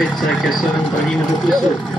Spezia che sono in pallino proprio sotto.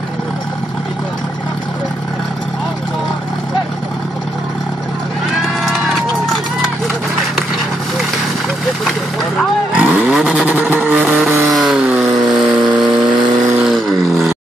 Oh!